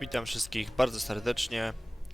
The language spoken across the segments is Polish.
Witam wszystkich bardzo serdecznie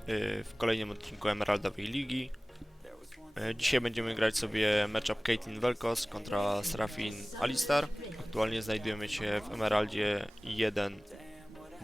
y, w kolejnym odcinku Emeraldowej Ligi. Y, Dzisiaj będziemy grać sobie matchup Caitlyn Velkos kontra Serafin Alistar. Aktualnie znajdujemy się w Emeraldzie 1,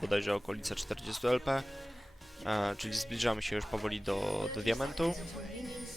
bodajże okolice 40 LP, czyli zbliżamy się już powoli do, do diamentu.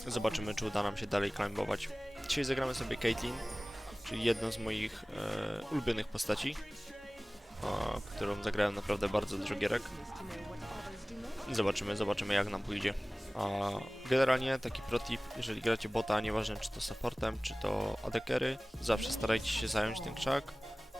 Zobaczymy, czy uda nam się dalej climbować. Dzisiaj zagramy sobie Caitlyn, czyli jedną z moich e, ulubionych postaci a, którą zagrałem naprawdę bardzo dużo gierek. Zobaczymy, zobaczymy jak nam pójdzie. A generalnie taki protip, jeżeli gracie bota, nieważne czy to supportem, czy to adekery, zawsze starajcie się zająć ten krzak,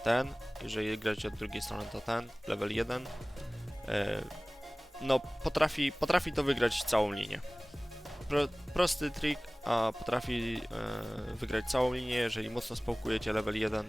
ten, jeżeli gracie od drugiej strony to ten, level 1. E, no, potrafi, potrafi to wygrać całą linię. Pro, prosty trik, a potrafi e, wygrać całą linię, jeżeli mocno spałkujecie level 1,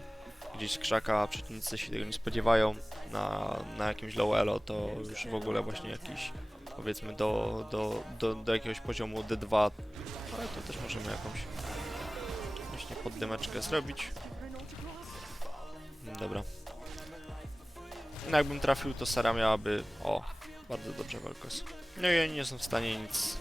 gdzieś z krzaka, przeciwnicy się tego nie spodziewają na, na jakimś low elo, to już w ogóle właśnie jakiś powiedzmy do, do, do, do jakiegoś poziomu D2, ale to też możemy jakąś właśnie poddymeczkę zrobić. Dobra. No jakbym trafił, to Sara miałaby... O, bardzo dobrze Velkos. No i oni nie są w stanie nic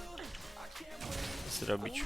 zrobić.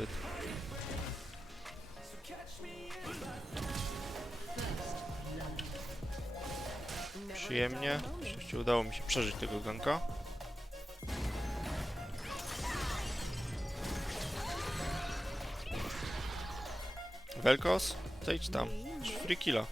Zbyt. Przyjemnie. Udało mi się przeżyć tego ganka. Velkos? Zejdź tam. Free killa.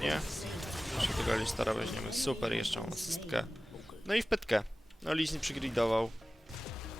Nie. Jeszcze tego Alistara weźmiemy. Super, jeszcze mam asystkę. No i w petkę. No Lis nie przygridował.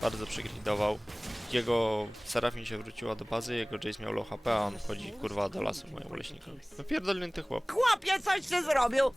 Bardzo przygridował. Jego Serafin się wróciła do bazy, jego Jace miał low HP, a on chodzi kurwa do lasu mojemu leśnikowi. No pierdolnięty chłop. Chłopie, coś ty zrobił!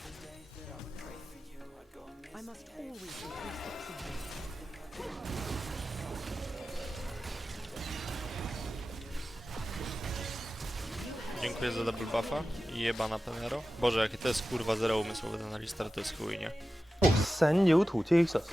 Dziękuję za double buffa i jebana Penero. Boże, jakie to jest kurwa zero umysłowe ten Alistar, to jest chuj, nie? 神有土 Jesus。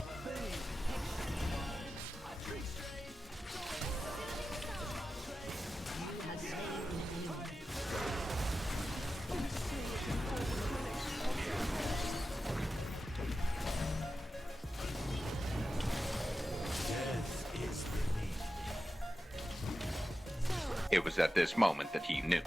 It was at this moment that he knew.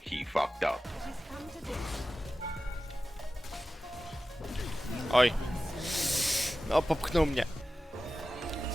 He fucked up. Oj. No, popchnął mnie.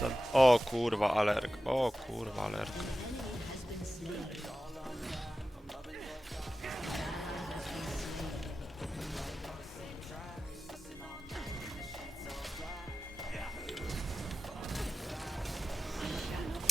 Co? O kurwa, alerg. O kurwa, alerg.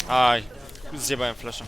Aj, zjebałem flasza.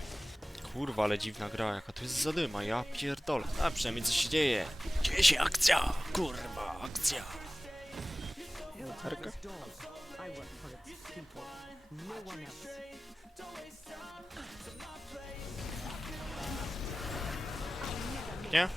Kurwa, ale dziwna gra, jaka to jest zadyma, ja pierdolę. A przynajmniej coś się dzieje. Dzieje się akcja! Kurwa, akcja! Else. Nie?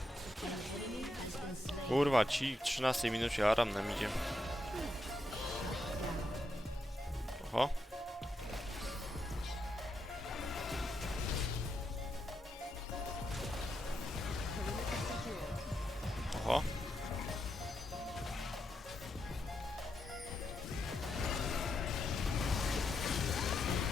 Kurwa, ci w 13 minucie Aram nam idzie.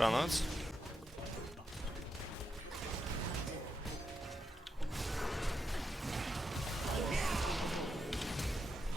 Dobranoc.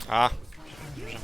A. Dobrze.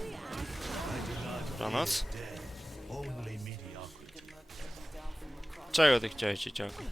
Dobranoc. Czego ty chciałeś, dzieciaku?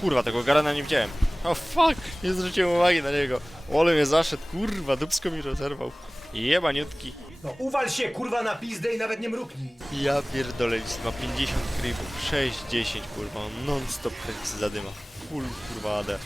Kurwa, tego Garana nie widziałem. O fuck, nie zwróciłem uwagi na niego. Ole mnie zaszedł, kurwa, dupsko mi rozerwał. Jebaniutki. No uwal się kurwa na pizdę i nawet nie mruknij. Ja pierdolę, list ma 50 creepów, 6-10 kurwa, on non-stop hex zadyma. Full kurwa AD.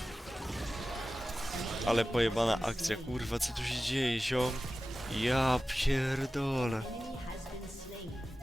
Ale pojebana akcja, kurwa, co tu się dzieje, ziom? Ja pierdolę.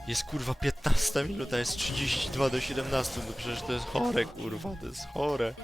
Jest kurwa 15 minuta, jest 32 do 17, no przecież to jest chore kurwa, to jest chore.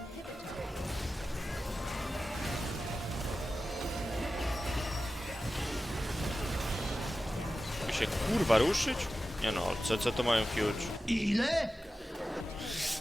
Się kurwa ruszyć? Nie no, CC to mają huge. Ile?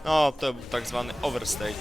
No, to był tak zwany overstay.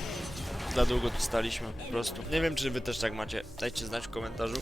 Za długo tu staliśmy, po prostu. Nie wiem, czy wy też tak macie. Dajcie znać w komentarzu.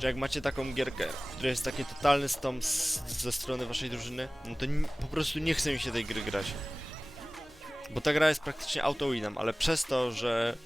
Że jak macie taką gierkę, w której jest taki totalny stom z, ze strony waszej drużyny, no to po prostu nie chce mi się tej gry grać. Bo ta gra jest praktycznie auto-winem, ale przez to, że,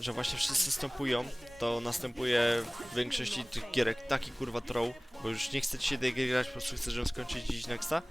że właśnie wszyscy stąpują, to następuje w większości tych gierek taki kurwa troll, bo już nie chcecie się tej gry grać, po prostu chcę, żebym skończyć iść nexta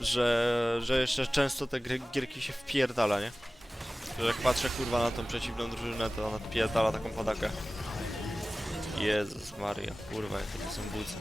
że, że jeszcze często te gry, gierki się wpierdala, nie? Że jak patrzę kurwa na tą przeciwną drużynę, to ona wpierdala taką padakę. Jezus Maria, kurwa, jakie to są buce.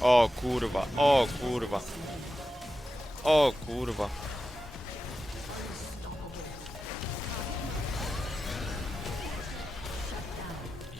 O kurwa, o kurwa. O kurwa.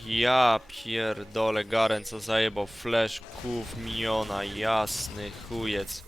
Ja pierdolę Garen co zajebał flash kuf miniona, jasny chujec.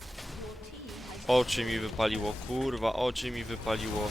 Oczy mi wypaliło, kurwa, oczy mi wypaliło.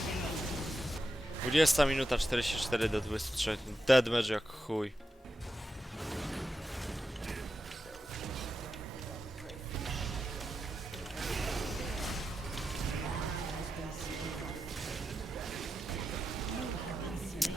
20 minuta 44 do 23. Deadmatch jak chuj.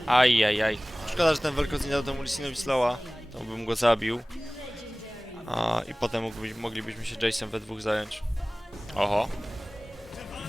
Ajajaj. Szkoda, że ten Velkoz nie dał temu Lisinowi slowa. To bym go zabił. A, I potem mógłby, moglibyśmy się Jason we dwóch zająć. Oho.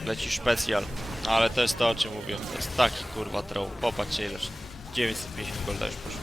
Leci specjal. Ale to jest to, o czym mówiłem. To jest taki kurwa troll. Popatrzcie ileż. 950 golda już poszło.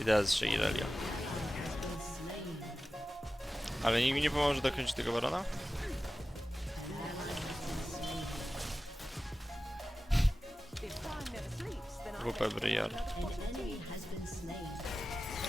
I teraz jeszcze Irelia. Ale nikt mi nie pomoże dokończyć tego barona? WP Briar.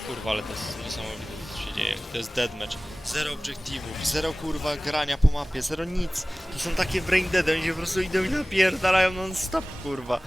Kurwa, ale to jest niesamowite co się dzieje. To jest deadmatch. Zero obiektywów, zero kurwa grania po mapie, zero nic. To są takie brain dead, oni się po prostu idą i napierdalają non stop kurwa.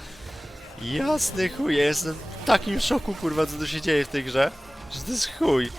Jasny chuj, ja jestem w takim szoku kurwa co tu się dzieje w tej grze, że to jest chuj.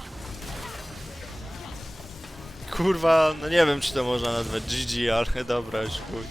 Kurwa, no nie wiem czy to można nazwać GG, ale dobra już chuj.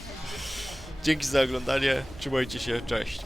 Dzięki za oglądanie, trzymajcie się, cześć.